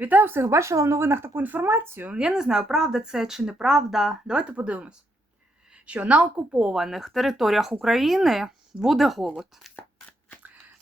Вітаю всіх! Бачила в новинах таку інформацію. Я не знаю, правда це чи неправда. Давайте подивимось. Що на окупованих територіях України буде голод.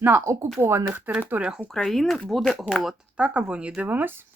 На окупованих територіях України буде голод. Так або ні, дивимось.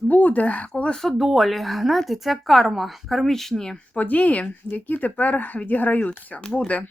Буде колесо долі. Знаєте, це карма, кармічні події, які тепер відіграються. Буде.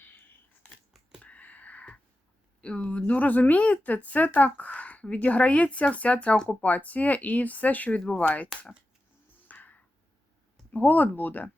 Ну, розумієте, це так відіграється вся ця окупація і все, що відбувається. Голод буде.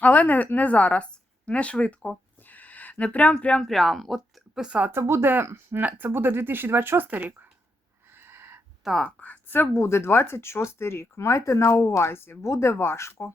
Але не, не зараз, не швидко. Не прям-прям-прям. От писала, це буде, це буде 2026 рік. Так, це буде 26 рік. Майте на увазі, буде важко.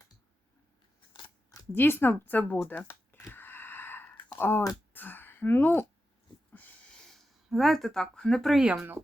Дійсно, це буде. От, ну, знаєте так, неприємно.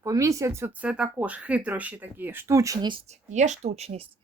По місяцю це також хитрощі такі, штучність. Є штучність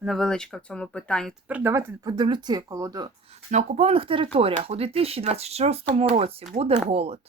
невеличка в цьому питанні. Тепер давайте подивлюся колоду. На окупованих територіях у 2026 році буде голод.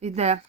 Іде.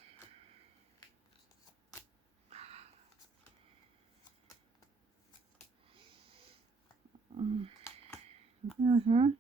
Угу.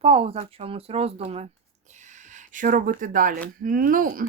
Пауза в чомусь, роздуми. Що робити далі? Ну,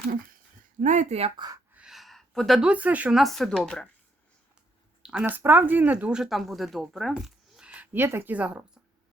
знаєте, як подадуться, що в нас все добре. А насправді не дуже там буде добре. Є такі загрози.